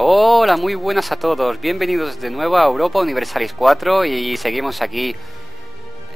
Hola, muy buenas a todos. Bienvenidos de nuevo a Europa Universalis 4 y seguimos aquí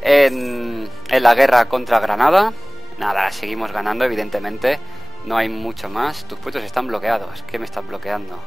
en, en la guerra contra Granada. Nada, seguimos ganando, evidentemente. No hay mucho más. Tus puestos están bloqueados. ¿Qué me estás bloqueando?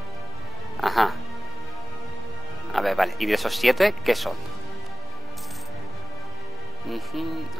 Ajá. A ver, vale. ¿Y de esos siete, qué son?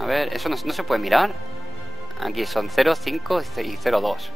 A ver, ¿eso no, no se puede mirar? Aquí son 0, 5 y 0, 2.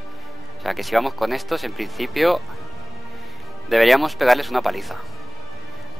O sea que si vamos con estos, en principio deberíamos pegarles una paliza.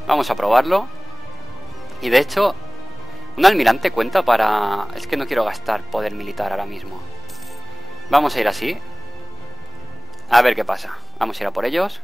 Vamos a probarlo. Y de hecho, un almirante cuenta para... Es que no quiero gastar poder militar ahora mismo. Vamos a ir así. A ver qué pasa. Vamos a ir a por ellos.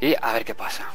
Y a ver qué pasa.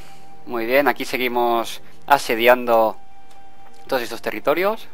Muy bien, aquí seguimos asediando todos estos territorios.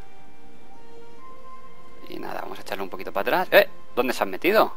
Y nada, vamos a echarle un poquito para atrás. ¡Eh! ¿Dónde se han metido?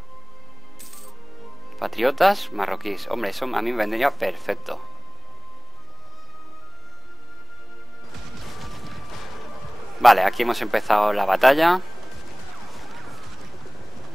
Patriotas marroquíes. Hombre, eso a mí me vendría perfecto. Vale, aquí hemos empezado la batalla.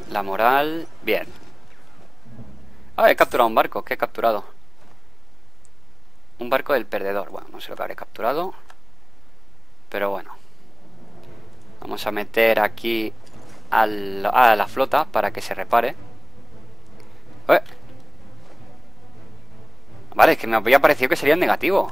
La moral... Bien. Ah, he capturado un barco. ¿Qué he capturado? Un barco del perdedor. Bueno, no sé lo que habré capturado. Pero bueno. Vamos a meter aquí a la flota para que se repare. Eh. Vale, es que me había parecido que sería negativo.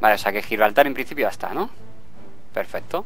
Vale, o sea que Gibraltar en principio ya está, ¿no? Perfecto.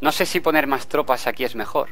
No sé si poner más tropas aquí es mejor.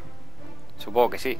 Supongo que sí.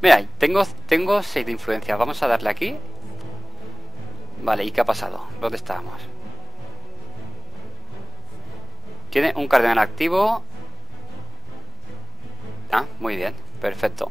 Mira, tengo, tengo 6 de influencia. Vamos a darle aquí. Vale, ¿y qué ha pasado? ¿Dónde estábamos? Tiene un cardenal activo. Ah, muy bien, perfecto.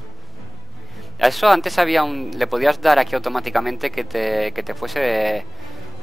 A eso antes había un... Le podías dar aquí automáticamente que te, que te fuese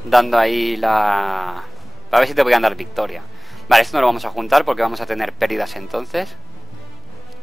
dando ahí la... A ver si te podían dar victoria. Vale, esto no lo vamos a juntar porque vamos a tener pérdidas entonces.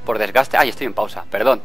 Por desgaste. Ay, estoy en pausa, perdón.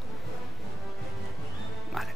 Vale.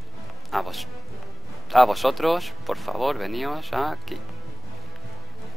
A vos. A vosotros, por favor, veníos aquí.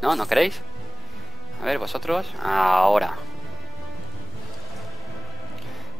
¿No? ¿No queréis? A ver, vosotros. Ahora.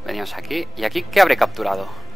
Venimos aquí. ¿Y aquí qué habré capturado?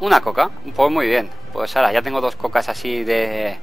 Una coca. Pues muy bien. Pues ahora ya tengo dos cocas así de...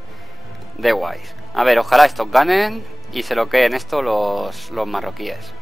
De guays. A ver, ojalá estos ganen y se lo queden esto los, los marroquíes.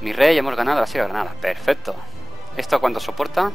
Mi rey, hemos ganado la Sierra Granada. Perfecto. ¿Esto cuánto soporta?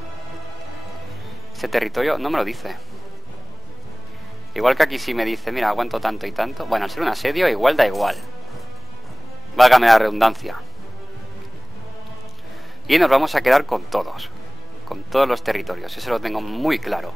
Ese territorio no me lo dice. Igual que aquí sí me dice, mira, aguanto tanto y tanto. Bueno, al ser un asedio, igual da igual. Válgame la redundancia. Y nos vamos a quedar con todos. Con todos los territorios. Eso lo tengo muy claro.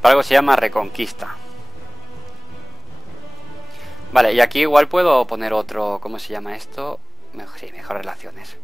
Para algo se llama reconquista. Vale, y aquí igual puedo poner otro... ¿Cómo se llama esto? Mejor, sí, mejor relaciones.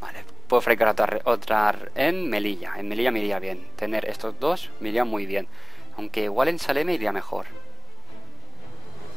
Vale, puedo fabricar otra, otra en Melilla. En Melilla me iría bien. Tener estos dos me iría muy bien. Aunque igual en Salé me iría mejor.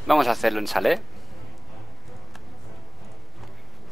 Vamos a hacerlo en Salé.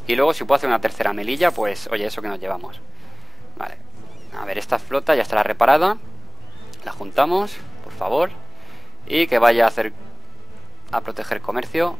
Y luego si puedo hacer una tercera melilla, pues oye, eso que nos llevamos. Vale. A ver, esta flota ya estará reparada. La juntamos, por favor. Y que vaya a hacer... A proteger comercio.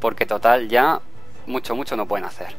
Porque total ya... Mucho, mucho no pueden hacer.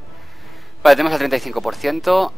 Vale, tenemos el 35%.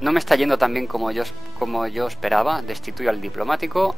No me está yendo tan bien como yo, como yo esperaba. Destituyo al diplomático.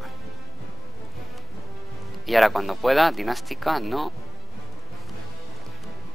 Y ahora cuando pueda, dinástica, no.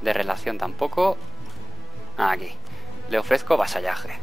De relación tampoco. Aquí. Le ofrezco vasallaje.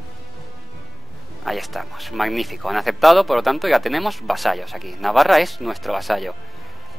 Ahí estamos. Magnífico. Han aceptado, por lo tanto ya tenemos vasallos aquí. Navarra es nuestro vasallo.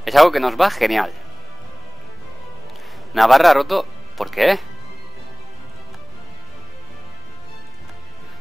Es algo que nos va genial. Navarra ha roto... ¿Por qué?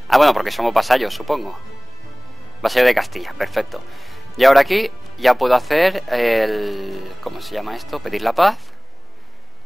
Ah, bueno, porque somos vasallos, supongo. Vasallo de Castilla, perfecto. Y ahora aquí ya puedo hacer el... ¿Cómo se llama esto? Pedir la paz.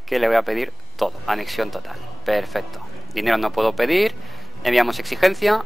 Que le voy a pedir todo. Anexión total. Perfecto. Dinero no puedo pedir. Enviamos exigencia.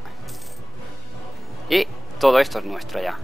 Y todo esto es nuestro ya.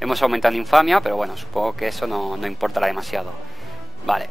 Hemos aumentado infamia, pero bueno, supongo que eso no, no importará demasiado. Vale.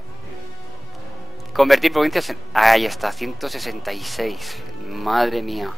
Convertir provincias en... Ahí está, 166. Madre mía.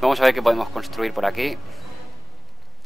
Vamos a ver qué podemos construir por aquí.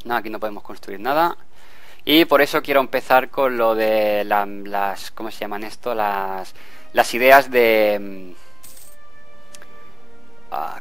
No, aquí no podemos construir nada. Y por eso quiero empezar con lo de las... ¿Cómo se llaman esto? Las, las ideas de...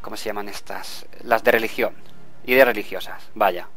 ¿Cómo se llaman estas? Las de religión. Y de religiosas, vaya.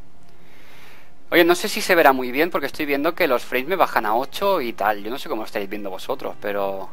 Oye, no sé si se verá muy bien porque estoy viendo que los frames me bajan a 8 y tal. Yo no sé cómo lo estáis viendo vosotros, pero...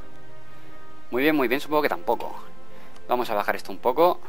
Muy bien, muy bien, supongo que tampoco. Vamos a bajar esto un poco.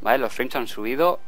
Vale, los frames han subido,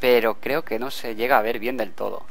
pero creo que no se llega a ver bien del todo.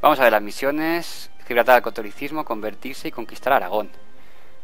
Vamos a ver las misiones. Gibraltar al catolicismo, convertirse y conquistar Aragón.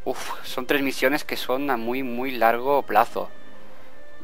Uf, son tres misiones que son a muy, muy largo plazo.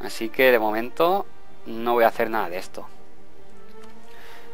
Así que de momento no voy a hacer nada de esto.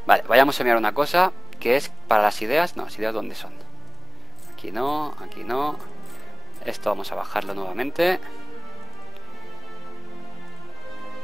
Vale, vayamos a mirar una cosa que es para las ideas. No, las ideas dónde son. Aquí no, aquí no. Esto vamos a bajarlo nuevamente.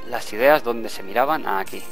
Las ideas donde se miraban. Ah, aquí.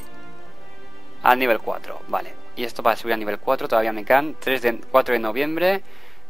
Al nivel 4, vale. Y esto para subir a nivel 4 todavía me quedan 3 de, 4 de noviembre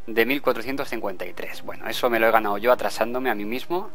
de 1453. Bueno, eso me lo he ganado yo atrasándome a mí mismo.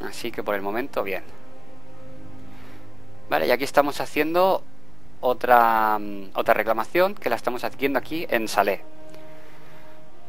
Así que por el momento, bien. Vale, y aquí estamos haciendo otra, mm, otra reclamación que la estamos adquiriendo aquí en Salé.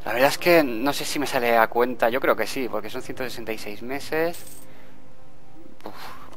La verdad es que no sé si me sale a cuenta, yo creo que sí, porque son 166 meses.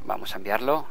vamos a enviarlo.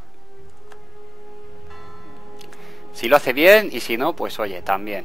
Si lo hace bien y si no, pues oye, también.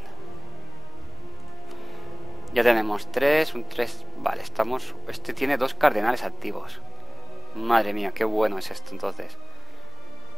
Ya tenemos tres, un tres... Vale, estamos... Este tiene dos cardenales activos. Madre mía, qué bueno es esto entonces.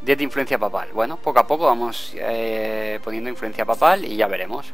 10 de influencia papal. Bueno, poco a poco vamos eh, poniendo influencia papal y ya veremos.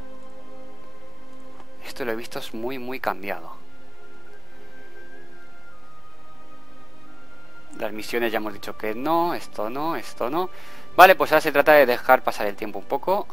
Esto lo he visto es muy, muy cambiado. Las misiones ya hemos dicho que no, esto no, esto no. Vale, pues ahora se trata de dejar pasar el tiempo un poco.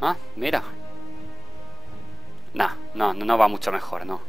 Ah, mira. Nah, no, no va mucho mejor, no.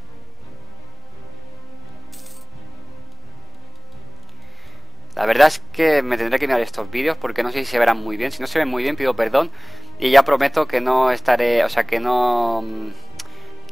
La verdad es que me tendré que mirar estos vídeos porque no sé si se verán muy bien. Si no se ven muy bien, pido perdón. Y ya prometo que no estaré, o sea, que no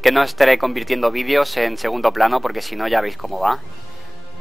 que no estaré convirtiendo vídeos en segundo plano porque si no ya veis cómo va.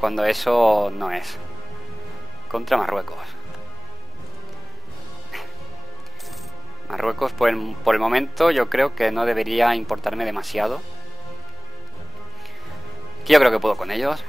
Cuando eso no es. Contra Marruecos. Marruecos por el, momento yo creo que no debería importarme demasiado. yo creo que puedo con ellos.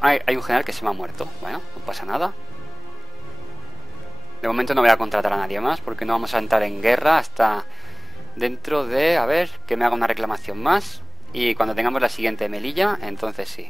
Hay, un general que se me ha muerto. Bueno, no pasa nada. De momento no voy a contratar a nadie más porque no vamos a entrar en guerra hasta dentro de, a ver, que me haga una reclamación más. Y cuando tengamos la siguiente Melilla, entonces sí.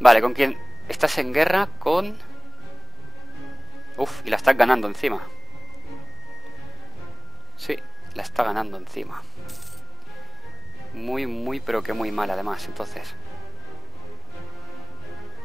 Vale, ¿con quién? Estás en guerra con... Uf, y la estás ganando encima. Sí, la está ganando encima. Muy, muy, pero que muy mal además, entonces.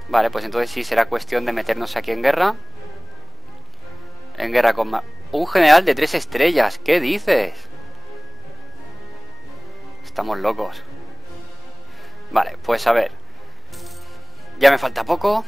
Vale, pues entonces sí será cuestión de meternos aquí en guerra. En guerra con... Un general de tres estrellas, ¿qué dices? Estamos locos. Vale, pues a ver. Ya me falta poco.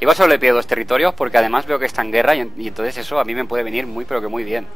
Igual solo le pido dos territorios porque además veo que está en guerra y, entonces eso a mí me puede venir muy pero que muy bien.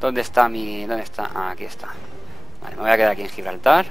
¿Dónde está mi...? ¿Dónde está? Ah, aquí está. Vale, me voy a quedar aquí en Gibraltar.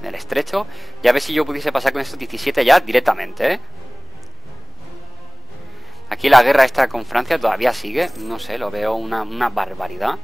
En el estrecho. Y a ver si yo pudiese pasar con estos 17 ya directamente, ¿eh? Aquí la guerra esta con Francia todavía sigue. No sé, lo veo una, una barbaridad.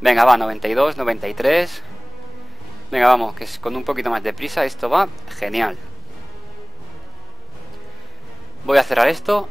Venga, va, 92, 93. Venga, vamos, que es con un poquito más de prisa esto va genial. Voy a cerrar esto.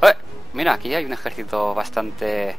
¡Eh! Mira, aquí hay un ejército bastante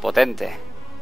potente.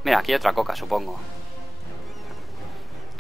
Mira, aquí hay otra coca, supongo.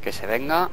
Que se venga.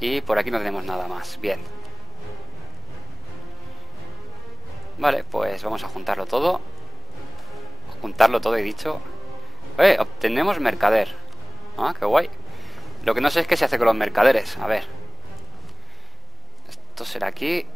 Y por aquí no tenemos nada más. Bien. Vale, pues vamos a juntarlo todo. Juntarlo todo, he dicho. ¡Eh! Obtenemos mercader. Ah, qué guay. Lo que no sé es qué se hace con los mercaderes. A ver. Esto será aquí.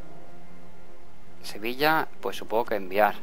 Sevilla, pues supongo que enviar.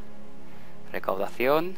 Recaudación.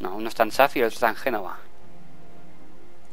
No, uno está en Safi y el otro está en Génova.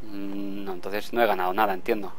Mm, no, entonces no he ganado nada, entiendo.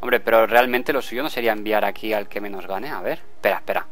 Hombre, pero realmente lo suyo no sería enviar aquí al que menos gane. A ver, espera, espera.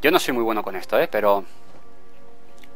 Yo no soy muy bueno con esto, ¿eh? Pero...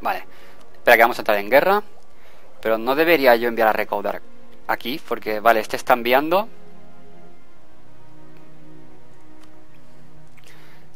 Vale. Espera que vamos a entrar en guerra. Pero no debería yo enviar a recaudar aquí, porque, vale, este está enviando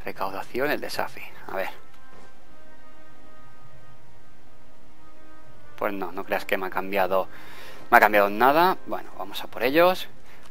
Recaudación, el desafío. A ver. Pues no, no creas que me ha cambiado No ha cambiado nada. Bueno, vamos a por ellos.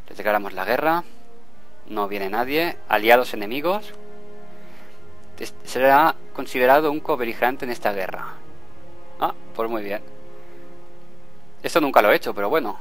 Les declaramos la guerra. No viene nadie. Aliados enemigos. Será considerado un cobeligerante en esta guerra. Ah, pues muy bien. Esto nunca lo he hecho, pero bueno.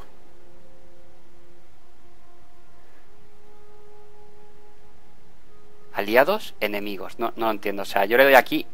Aliados, enemigos. No, no lo entiendo. O sea, yo le doy aquí.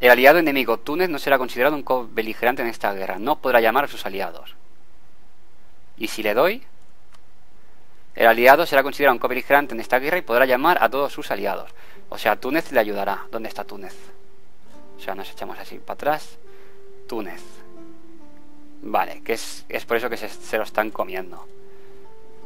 El aliado enemigo Túnez no será considerado un co-beligerante en esta guerra. No podrá llamar a sus aliados. Y si le doy, el aliado será considerado un co-beligerante en esta guerra y podrá llamar a todos sus aliados. O sea, Túnez le ayudará. ¿Dónde está Túnez? O sea, nos echamos así para atrás. Túnez. Vale, que es, es por eso que se, se lo están comiendo.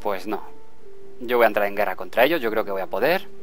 Pues no. Yo voy a entrar en guerra contra ellos. Yo creo que voy a poder.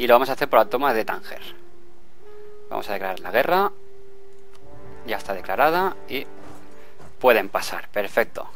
Y lo vamos a hacer por la toma de Tánger. Vamos a declarar la guerra. Ya está declarada y pueden pasar. Perfecto.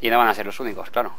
Y no van a ser los únicos, claro.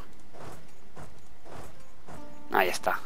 Ahí está.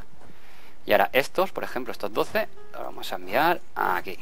Y ahora estos, por ejemplo, estos 12, los vamos a enviar aquí.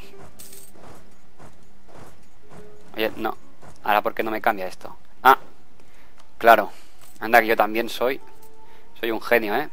Oye, no. Ahora, ¿por qué no me cambia esto? Ah, claro. Anda, que yo también soy soy un genio, ¿eh?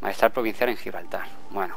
Malestar provincial en Gibraltar. Bueno.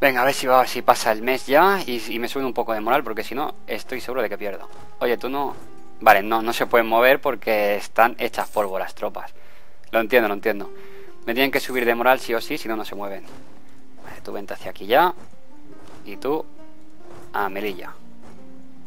Venga, a ver si, va, si pasa el mes ya y, me sube un poco de moral, porque si no, estoy seguro de que pierdo. Oye, tú no... Vale, no, no se pueden mover porque están hechas polvo las tropas. Lo entiendo, lo entiendo. Me tienen que subir de moral sí o sí, si no, no se mueven. Vale, tú vente hacia aquí ya. Y tú a Melilla.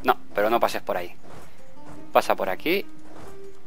No, pero no pases por ahí. Pasa por aquí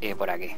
y por aquí.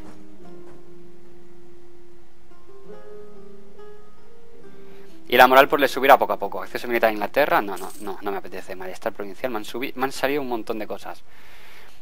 Y la moral pues le subirá poco a poco. Acceso militar a Inglaterra, no, no, no, no me apetece. Malestar provincial, me han, me han salido un montón de cosas.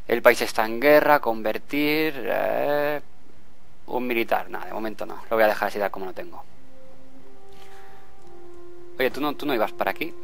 El país está en guerra, convertir... Eh, un militar, nada, de momento no. Lo voy a dejar así tal como lo tengo. Oye, ¿tú no, tú no ibas para aquí?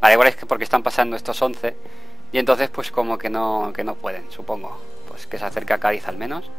Vale, igual es que porque están pasando estos 11 y entonces pues como que no, que no pueden, supongo. Pues que se acerque a Cádiz al menos.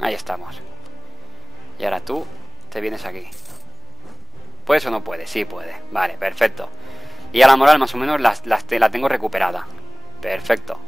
Ahí estamos. Y ahora tú te vienes aquí. ¿Puedes o no puedes? Sí puede. Vale, perfecto. Y a la moral más o menos la, la tengo recuperada. Perfecto.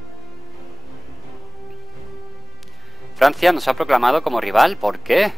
Francia nos ha proclamado como rival. ¿Por qué?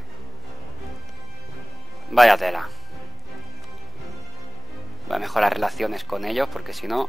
Vaya tela. Voy a mejorar relaciones con ellos porque si no...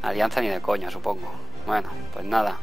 Alianza ni de coña, supongo. Bueno, pues nada.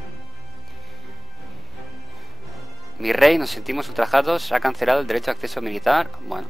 Mi rey, nos sentimos ultrajados, ha cancelado el derecho a acceso militar. Bueno.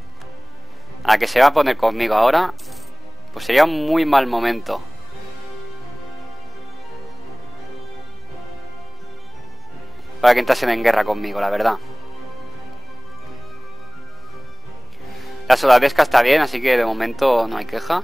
A que se va a poner conmigo ahora, pues sería un muy mal momento. Para que entrasen en guerra conmigo, la verdad. La soldadesca está bien, así que de momento no hay queja.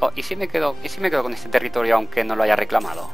Oh, ¿y si me quedo, y si me quedo con este territorio aunque no lo haya reclamado?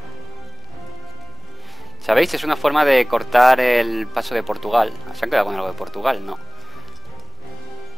¿Sabéis? Es una forma de cortar el paso de Portugal. ¿Se han quedado con algo de Portugal? No.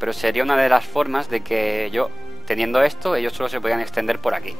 Pero sería una de las formas de que yo, teniendo esto, ellos solo se podían extender por aquí.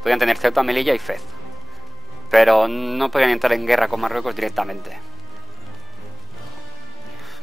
Podían tener Ceuta, Melilla y Fez. Pero no podrían entrar en guerra con Marruecos directamente.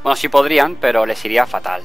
Bueno, sí podrían, pero les iría fatal.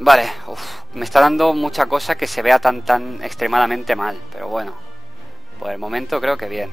Vale, me está dando mucha cosa que se vea tan tan extremadamente mal, pero bueno, por el momento creo que bien.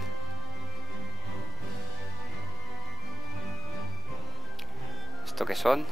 ¿Esto qué son?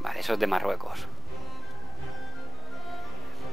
Vale, eso es de Marruecos.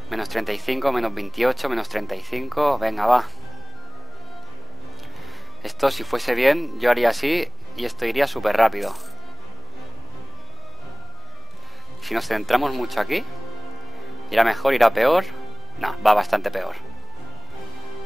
Menos 35, menos 28, menos 35. Venga, va. Esto, si fuese bien, yo haría así y esto iría súper rápido. Si nos centramos mucho aquí, ¿irá mejor, irá peor? No, va bastante peor.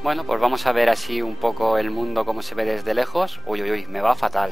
Bueno, pues vamos a ver así un poco el mundo como se ve desde lejos. Uy, uy, uy, me va fatal.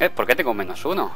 Eh, ¿por qué tengo menos uno?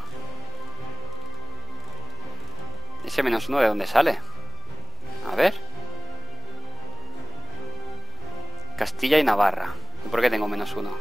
Menos uno de dónde sale. A ver. Castilla y Navarra. ¿Y por qué tengo menos uno?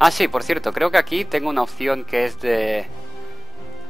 Ah, sí, por cierto, creo que aquí tengo una opción que es de...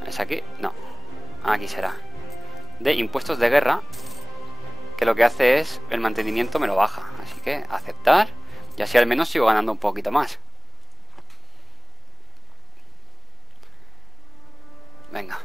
¿Es aquí? No. Aquí será. De impuestos de guerra. Que lo que hace es... El mantenimiento me lo baja. Así que aceptar. Y así al menos sigo ganando un poquito más. Venga.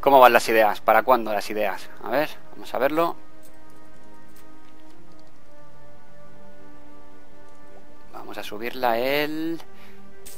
¿Cómo van las ideas? ¿Para cuándo las ideas? A ver, vamos a verlo. Vamos a subirla el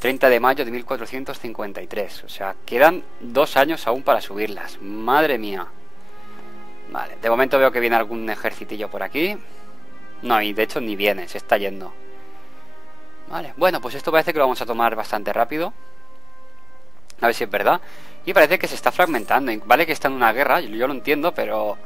30 de mayo de 1453. O sea, quedan dos años aún para subirlas. Madre mía. Vale, de momento veo que viene algún ejercitillo por aquí. No, y de hecho ni viene, se está yendo. Vale, bueno, pues esto parece que lo vamos a tomar bastante rápido. A ver si es verdad. Y parece que se está fragmentando. Vale que está en una guerra, yo lo entiendo, pero...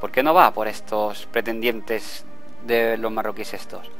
¿Por qué no va por estos pretendientes de los marroquíes estos?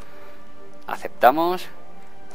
Aceptamos.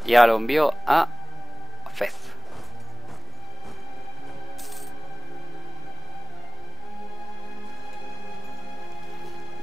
Y ahora lo envío a Fez.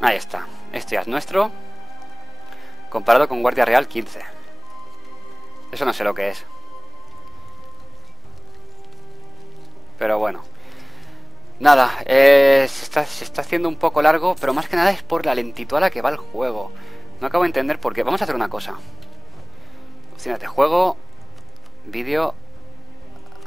Ahí está. Este ya es nuestro. Comparado con Guardia Real 15. Eso no sé lo que es. Pero bueno. Nada, eh, se, está, está, haciendo un poco largo, pero más que nada es por la lentitud a la que va el juego. No acabo de entender por qué. Vamos a hacer una cosa. Opciones de juego, vídeo,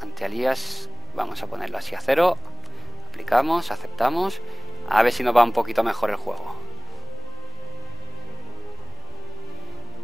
antialías, vamos a ponerlo así a cero. Aplicamos, aceptamos. A ver si nos va un poquito mejor el juego.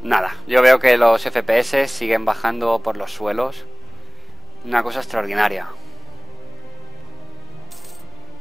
Nada, yo veo que los FPS siguen bajando por los suelos. Una cosa extraordinaria.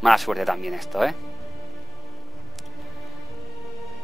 Mala suerte también esto, ¿eh?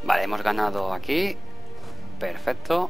Vale, hemos ganado aquí. Perfecto.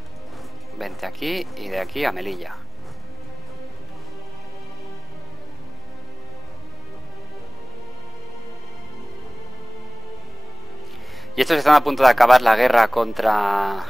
Vente aquí y de aquí a Melilla. Y estos están a punto de acabar la guerra contra...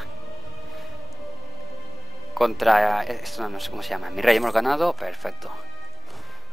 Contra... Esto no sé cómo se llama. Mi rey hemos ganado. Perfecto.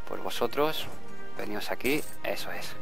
Pues vosotros Venimos aquí, eso es.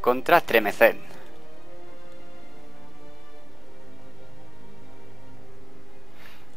Contra Tremecén.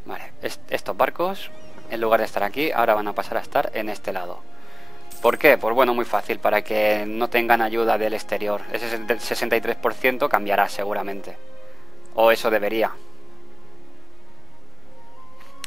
Vale, estos barcos, en lugar de estar aquí, ahora van a pasar a estar en este lado. ¿Por qué? Pues bueno, muy fácil, para que no tengan ayuda del exterior. Ese 63% cambiará seguramente. O eso debería.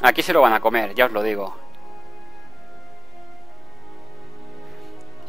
Aquí se lo van a comer, ya os lo digo.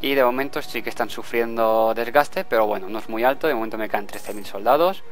Y de momento sí que están sufriendo desgaste, pero bueno, no es muy alto. De momento me quedan 13.000 soldados.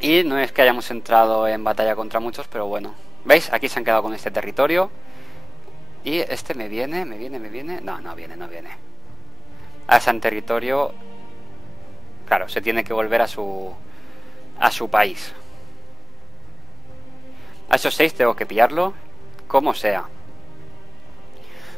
Y no es que hayamos entrado en batalla contra muchos, pero bueno. ¿Veis? Aquí se han quedado con este territorio. Y este me viene, me viene, me viene. No, no viene, no viene. A ese territorio. Claro, se tiene que volver a su. a su país. A esos seis tengo que pillarlo. Como sea.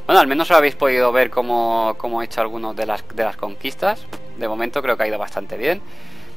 Bueno, al menos habéis podido ver cómo, he hecho algunas de las, de las conquistas. De momento creo que ha ido bastante bien.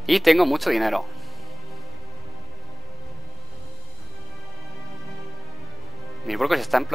Y tengo mucho dinero. Mis brokers están,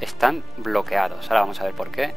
están bloqueados. Ahora vamos a ver por qué.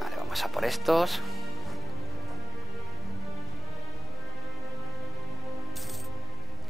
Vale, vamos a por estos.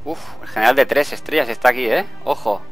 Uf, el general de tres estrellas está aquí, ¿eh? Ojo.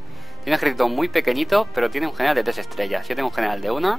Tiene un ejército muy pequeñito, pero tiene un general de tres estrellas. Yo tengo un general de una.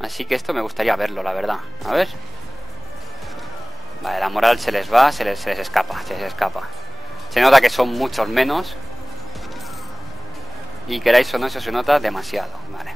Así que esto me gustaría verlo, la verdad. A ver. Vale, la moral se les va, se les, escapa, se les escapa. Se nota que son muchos menos. Y queráis o no, eso se nota demasiado. Vale.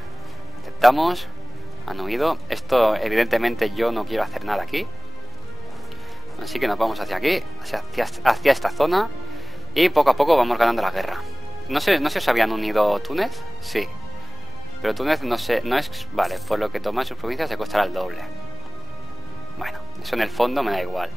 Aceptamos. Han huido. Esto, evidentemente, yo no quiero hacer nada aquí. Así que nos vamos hacia aquí, hacia, hacia esta zona. Y poco a poco vamos ganando la guerra. No sé, no sé si habían unido Túnez. Sí. Pero Túnez no sé, no es... Vale, por lo que toma sus provincias se costará el doble. Bueno, eso en el fondo me da igual.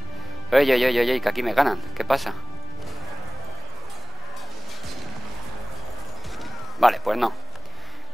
Oye, oye, oye, oye, que aquí me ganan. ¿Qué pasa? Vale, pues no.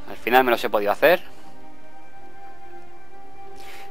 Al final me los he podido hacer.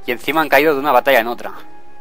Y encima han caído de una batalla en otra.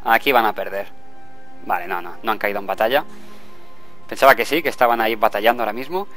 Aquí van a perder. Vale, no, no, no han caído en batalla. Pensaba que sí, que estaban ahí batallando ahora mismo.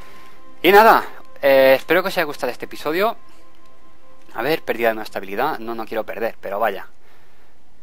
Y nada, eh, espero que os haya gustado este episodio. A ver, pérdida de una estabilidad. No, no quiero perder, pero vaya.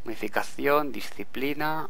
Modificación, disciplina.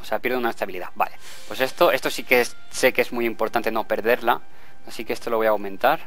O sea, pierde una estabilidad. Vale. Pues esto, esto sí que sé que es muy importante no perderla. Así que esto lo voy a aumentar.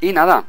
Y nada.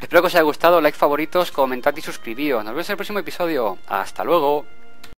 Espero que os haya gustado. Like, favoritos, comentad y suscribíos. Nos vemos en el próximo episodio. Hasta luego.